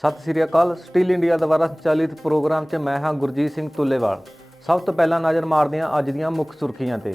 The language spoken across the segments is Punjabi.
ਸਤਿ ਸ੍ਰੀ ਅਕਾਲ, ਸਟੀਲ ਇੰਡੀਆ ਦੁਆਰਾ ਸੰਚਾਲਿਤ ਪ੍ਰੋਗਰਾਮ 'ਚ ਮੈਂ ਹਾਂ ਗੁਰਜੀਤ ਸਿੰਘ ਤੁੱਲੇਵਾਲ। ਸਭ ਤੋਂ ਪਹਿਲਾਂ ਨਜ਼ਰ ਮਾਰਦੇ ਹਾਂ ਅੱਜ ਦੀਆਂ ਮੁੱਖ ਸੁਰਖੀਆਂ ਤੇ।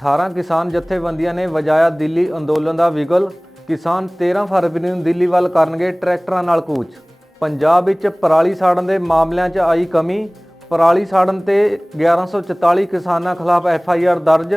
18 ਕਿਸਾਨ ਜਥੇਬੰਦੀਆਂ ਨੇ ਵਜਾਇਆ ਦਿੱਲੀ ਅੰਦੋਲਨ ਦਾ ਵਿਗਲ। ਕਿਸਾਨ 13 ਫਰਵਰੀ ਨੂੰ ਦਿੱਲੀ ਵੱਲ ਕਰਨਗੇ ਟਰੈਕਟਰਾਂ ਨਾਲ ਕੂਚ। ਪੰਜਾਬ ਵਿੱਚ ਪਰਾਲੀ ਸਾੜਨ ਦੇ ਮਾਮਲਿਆਂ 'ਚ ਆਈ ਕਮੀ। ਪਰਾਲੀ ਸਾੜਨ ਤੇ 1144 ਕਿਸਾਨਾਂ ਖਿਲਾਫ ਐਫ ਆਈ ਆਰ ਦਰਜ।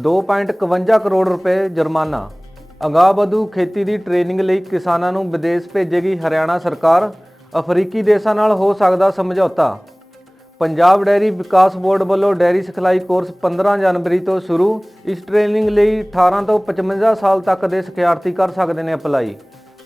2.51 ਕਰੋੜ ਰੁਪਏ ਜੁਰਮਾਨਾ। ਅਗਾਂਹਵਧੂ ਖੇਤੀ ਦੀ ਟ੍ਰੇਨਿੰਗ ਲਈ ਕਿਸਾਨਾਂ ਨੂੰ ਵਿਦੇਸ਼ ਭੇਜੇਗੀ ਹਰਿਆਣਾ ਸਰਕਾਰ। ਅਫਰੀਕੀ ਦੇਸ਼ਾਂ ਨਾਲ ਹੋ ਸਕਦਾ ਸਮਝੌਤਾ। ਪੰਜਾਬ ਡੈਰੀ ਵਿਕਾਸ ਬੋਰਡ ਵੱਲੋਂ ਡੈਰੀ ਸਿਖਲਾਈ ਕੋਰਸ 15 ਜਨਵਰੀ ਤੋਂ ਸ਼ੁਰੂ। ਇਸ ਟ੍ਰੇਨਿੰਗ ਲਈ 18 ਤੋਂ 55 ਸਾਲ ਤੱਕ ਦੇ ਸਿਖਿਆਰਥੀ ਕਰ ਸਕਦੇ ਨੇ ਅਪਲਾਈ।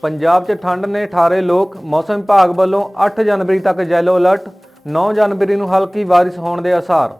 ਪੰਜਾਬ 'ਚ ਠੰਡ ਨੇ ਠਾਰੇ ਲੋਕ। ਮੌਸਮ ਵਿਭਾਗ ਵੱਲੋਂ 8 ਜਨਵਰੀ ਤੱਕ ਯੈਲੋ ਅਲਰਟ 9 ਜਨਵਰੀ ਨੂੰ ਹਲਕੀ ਬਾਰਿਸ਼ ਹੋਣ ਦੇ ਆਸਾਰ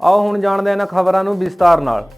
ਆਓ ਹੁਣ ਜਾਣਦੇ ਹਾਂ ਇਹਨਾਂ ਖਬਰਾਂ ਨੂੰ ਵਿਸਤਾਰ ਨਾਲ।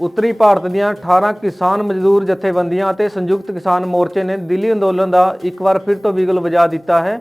ਉੱਤਰੀ ਭਾਰਤ ਦੀਆਂ 18 ਕਿਸਾਨ ਮਜ਼ਦੂਰ ਜਥੇਬੰਦੀਆਂ ਅਤੇ ਸੰਯੁਕਤ ਕਿਸਾਨ ਮੋਰਚੇ ਨੇ ਦਿੱਲੀ ਅੰਦੋਲਨ ਦਾ ਇੱਕ ਵਾਰ ਫਿਰ ਤੋਂ ਬਿਗਲ ਵਜਾ ਦਿੱਤਾ ਹੈ।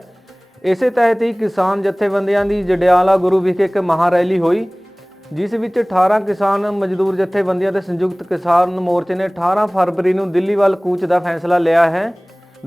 ਇਸੇ ਤਹਿਤ ਹੀ ਕਿਸਾਨ ਜਥੇਬੰਦੀਆਂ ਦੀ ਜਡਿਆਲਾ ਗੁਰੂ ਵਿਖੇ ਇੱਕ ਮਹਾ ਰੈਲੀ ਹੋਈ, ਜਿਸ ਵਿੱਚ 18 ਕਿਸਾਨ ਮਜ਼ਦੂਰ ਜਥੇਬੰਦੀਆਂ ਤੇ ਸੰਯੁਕਤ ਕਿਸਾਨ ਮੋਰਚੇ ਨੇ 18 ਫਰਵਰੀ ਨੂੰ ਦਿੱਲੀ ਵੱਲ ਕੂਚ ਦਾ ਫੈਸਲਾ ਲਿਆ ਹੈ।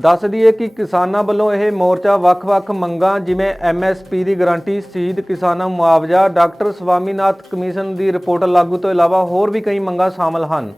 ਦੱਸ ਦਈਏ ਕਿ ਕਿਸਾਨਾਂ ਵੱਲੋਂ ਇਹ ਮੋਰਚਾ ਵੱਖ-ਵੱਖ ਮੰਗਾਂ, ਜਿਵੇਂ ਐਮਐਸਪੀ ਦੀ ਗਾਰੰਟੀ, ਸ਼ਹੀਦ ਕਿਸਾਨਾਂ ਮੁਆਵਜ਼ਾ, ਡਾਕਟਰ ਸਵਾਮੀਨਾਥ ਕਮਿਸ਼ਨ ਦੀ ਰਿਪੋਰਟ ਲਾਗੂ ਤੋਂ ਇਲਾਵਾ ਹੋਰ ਵੀ ਕਈ ਮੰਗਾਂ ਸ਼ਾਮਲ ਹਨ।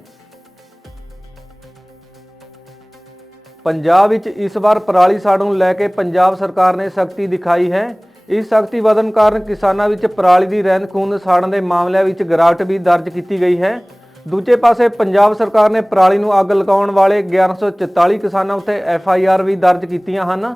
ਪੰਜਾਬ ਵਿੱਚ ਇਸ ਵਾਰ ਪਰਾਲੀ ਸਾੜ ਨੂੰ ਲੈ ਕੇ ਪੰਜਾਬ ਸਰਕਾਰ ਨੇ ਸਖਤੀ ਦਿਖਾਈ ਹੈ। ਇਸ ਸਖਤੀ ਵਧਣ ਕਾਰਨ ਕਿਸਾਨਾਂ ਵਿੱਚ ਪਰਾਲੀ ਦੀ ਰਹਿੰਦ ਖੂੰਹਦ ਸਾੜਨ ਦੇ ਮਾਮਲਿਆਂ ਵਿੱਚ ਗਿਰਾਵਟ ਵੀ ਦਰਜ ਕੀਤੀ ਗਈ ਹੈ। ਦੂਜੇ ਪਾਸੇ ਪੰਜਾਬ ਸਰਕਾਰ ਨੇ ਪਰਾਲੀ ਨੂੰ ਅੱਗ ਲਗਾਉਣ ਵਾਲੇ 1144 ਕਿਸਾਨਾਂ ਉੱਤੇ ਐਫ ਆਈ ਆਰ ਵੀ ਦਰਜ ਕੀਤੀਆਂ ਹਨ।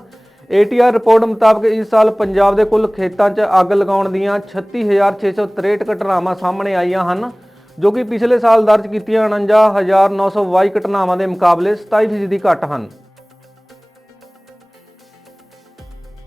ਏਟੀਆਰ ਰਿਪੋਰਟ ਮੁਤਾਬਕ ਇਸ ਸਾਲ ਪੰਜਾਬ ਦੇ ਕੁੱਲ ਖੇਤਾਂ 'ਚ ਅੱਗ ਲਗਾਉਣ ਦੀਆਂ 36663 ਘਟਨਾਵਾਂ ਸਾਹਮਣੇ ਆਈਆਂ ਹਨ, ਜੋ ਕਿ ਪਿਛਲੇ ਸਾਲ ਦਰਜ ਕੀਤੀਆਂ 49922 ਘਟਨਾਵਾਂ ਦੇ ਮੁਕਾਬਲੇ 27% ਘੱਟ ਹਨ।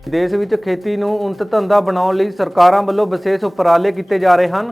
ਦੇਸ਼ ਵਿੱਚ ਖੇਤੀ ਨੂੰ ਉਨਤ ਧੰਦਾ ਬਣਾਉਣ ਲਈ ਸਰਕਾਰਾਂ ਵੱਲੋਂ ਵਿਸ਼ੇਸ਼ ਉਪਰਾਲੇ ਕੀਤੇ ਜਾ ਰਹੇ ਹਨ।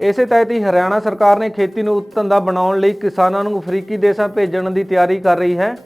ਇਸੇ ਤਹਿਤ ਹੀ ਹਰਿਆਣਾ ਸਰਕਾਰ ਨੇ ਖੇਤੀ ਨੂੰ ਧੰਦਾ ਬਣਾਉਣ ਲਈ ਕਿਸਾਨਾਂ ਨੂੰ ਅਫਰੀਕੀ ਦੇਸ਼ਾਂ ਭੇਜਣ ਦੀ ਤਿਆਰੀ ਕਰ ਰਹੀ ਹੈ।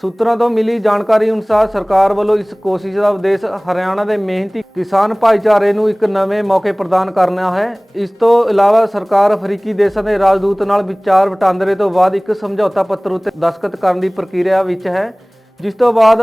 ਸੂਤਰਾਂ ਤੋਂ ਮਿਲੀ ਜਾਣਕਾਰੀ ਅਨੁਸਾਰ ਸਰਕਾਰ ਵੱਲੋਂ ਇਸ ਕੋਸ਼ਿਸ਼ ਦਾ ਉਦੇਸ਼ ਹਰਿਆਣਾ ਦੇ ਮਿਹਨਤੀ ਕਿਸਾਨ ਭਾਈਚਾਰੇ ਨੂੰ ਇੱਕ ਨਵੇਂ ਮੌਕੇ ਪ੍ਰਦਾਨ ਕਰਨਾ ਹੈ। ਇਸ ਤੋਂ ਇਲਾਵਾ ਸਰਕਾਰ ਅਫਰੀਕੀ ਦੇਸ਼ਾਂ ਦੇ ਰਾਜਦੂਤ ਨਾਲ ਵਿਚਾਰ ਵਟਾਂਦਰੇ ਤੋਂ ਬਾਅਦ ਇੱਕ ਸਮਝੌਤਾ ਪੱਤਰ ਉੱਤੇ ਦਸਖਤ ਕਰਨ ਦੀ ਪ੍ਰਕਿਰਿਆ ਵਿੱਚ ਹੈ, ਜਿਸ ਤੋਂ ਬਾਅਦ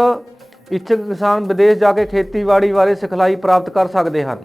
ਇੱਛੁਕ ਕਿਸਾਨ ਵਿਦੇਸ਼ ਜਾ ਕੇ ਖੇਤੀਬਾੜੀ ਬਾਰੇ ਸਿਖਲਾਈ ਪ੍ਰਾਪਤ ਕਰ ਸਕਦੇ ਹਨ।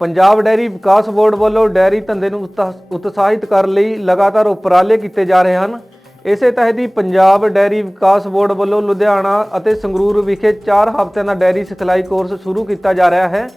ਪੰਜਾਬ ਡੈਰੀ ਵਿਕਾਸ ਬੋਰਡ ਵੱਲੋਂ ਡੈਰੀ ਧੰਦੇ ਨੂੰ ਉਤਸ਼ਾ- ਉਤਸ਼ਾਹਿਤ ਕਰਨ ਲਈ ਲਗਾਤਾਰ ਉਪਰਾਲੇ ਕੀਤੇ ਜਾ ਰਹੇ ਹਨ। ਇਸੇ ਤਹਿਤ ਹੀ ਪੰਜਾਬ ਡੈਰੀ ਵਿਕਾਸ ਬੋਰਡ ਵੱਲੋਂ ਲੁਧਿਆਣਾ ਅਤੇ ਸੰਗਰੂਰ ਵਿਖੇ 4 ਹਫ਼ਤਿਆਂ ਦਾ ਡੈਰੀ ਸਿਖਲਾਈ ਕੋਰਸ ਸ਼ੁਰੂ ਕੀਤਾ ਜਾ ਰਿਹਾ ਹੈ।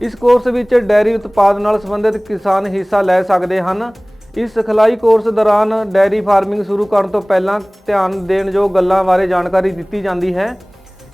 ਇਸ ਕੋਰਸ ਵਿੱਚ ਡੈਰੀ ਉਤਪਾਦ ਨਾਲ ਸੰਬੰਧਿਤ ਕਿਸਾਨ ਹਿੱਸਾ ਲੈ ਸਕਦੇ ਹਨ। ਇਸ ਸਿਖਲਾਈ ਕੋਰਸ ਦੌਰਾਨ ਡੈਰੀ ਫਾਰਮਿੰਗ ਸ਼ੁਰੂ ਕਰਨ ਤੋਂ ਪਹਿਲਾਂ ਧਿਆਨ ਦੇਣ ਯੋਗ ਗੱਲਾਂ ਬਾਰੇ ਜਾਣਕਾਰੀ ਦਿੱਤੀ ਜਾਂਦੀ ਹੈ।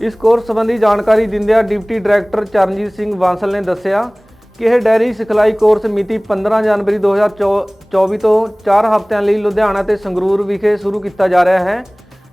ਇਸ ਕੋਰਸ ਸੰਬੰਧੀ ਜਾਣਕਾਰੀ ਦਿੰਦਿਆਂ ਡਿਪਟੀ ਡਾਇਰੈਕਟਰ ਚਰਨਜੀਤ ਸਿੰਘ ਬਾਂਸਲ ਨੇ ਦੱਸਿਆ ਕਿ ਇਹ ਡੈਰੀ ਸਿਖਲਾਈ ਕੋਰਸ ਮਿਤੀ 15 ਜਨਵਰੀ 2024 ਤੋਂ 4 ਹਫ਼ਤਿਆਂ ਲਈ ਲੁਧਿਆਣਾ ਤੇ ਸੰਗਰੂਰ ਵਿਖੇ ਸ਼ੁਰੂ ਕੀਤਾ ਜਾ ਰਿਹਾ ਹੈ।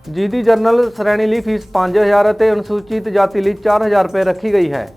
ਜਿਹਦੀ ਜਰਨਲ ਸ਼੍ਰੇਣੀ ਲਈ ਫੀਸ 5000 ਅਤੇ ਅਨੁਸੂਚਿਤ ਜਾਤੀ ਲਈ 4000 ਰੁਪਏ ਰੱਖੀ ਗਈ ਹੈ।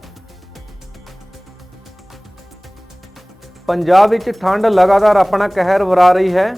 ਪੰਜਾਬ ਵਿੱਚ ਠੰਡ ਲਗਾਤਾਰ ਆਪਣਾ ਕਹਿਰ ਵਰਾ ਰਹੀ ਹੈ।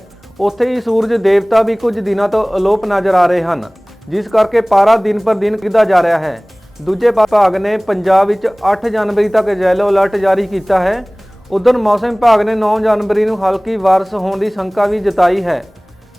ਉੱਥੇ ਹੀ ਸੂਰਜ ਦੇਵਤਾ ਵੀ ਕੁਝ ਦਿਨਾਂ ਤੋਂ ਅਲੋਪ ਨਜ਼ਰ ਆ ਰਹੇ ਹਨ, ਜਿਸ ਕਰਕੇ ਪਾਰਾ ਦਿਨ ਪਰ ਦਿਨ ਗਿਰਦਾ ਜਾ ਰਿਹਾ ਹੈ। ਦੂਜੇ ਵਿਭਾਗ ਨੇ ਪੰਜਾਬ ਵਿੱਚ 8 ਜਨਵਰੀ ਤੱਕ ਯੈਲੋ ਅਲਰਟ ਜਾਰੀ ਕੀਤਾ ਹੈ। ਉਧਰ ਮੌਸਮ ਵਿਭਾਗ ਨੇ 9 ਜਨਵਰੀ ਨੂੰ ਹਲਕੀ ਬਾਰਿਸ਼ ਹੋਣ ਦੀ ਸ਼ੰਕਾ ਵੀ ਜਤਾਈ ਹੈ।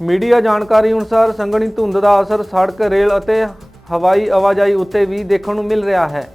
ਮੀਡੀਆ ਜਾਣਕਾਰੀ ਅਨੁਸਾਰ ਸੰਘਣੀ ਧੁੰਦ ਦਾ ਅਸਰ ਸੜਕ, ਰੇਲ ਅਤੇ ਹਵਾਈ ਆਵਾਜਾਈ ਉੱਤੇ ਵੀ ਦੇਖਣ ਨੂੰ ਮਿਲ ਰਿਹਾ ਹੈ।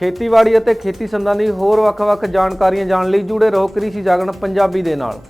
ਖੇਤੀਬਾੜੀ ਅਤੇ ਖੇਤੀ ਸੰਬੰਧੀ ਹੋਰ ਵੱਖ-ਵੱਖ ਜਾਣਕਾਰੀਆਂ ਜਾਣਨ ਲਈ ਜੁੜੇ ਰਹੋ ਕ੍ਰਿਸ਼ੀ ਜਾਗਰਣ ਪੰਜਾਬੀ ਦੇ ਨਾਲ।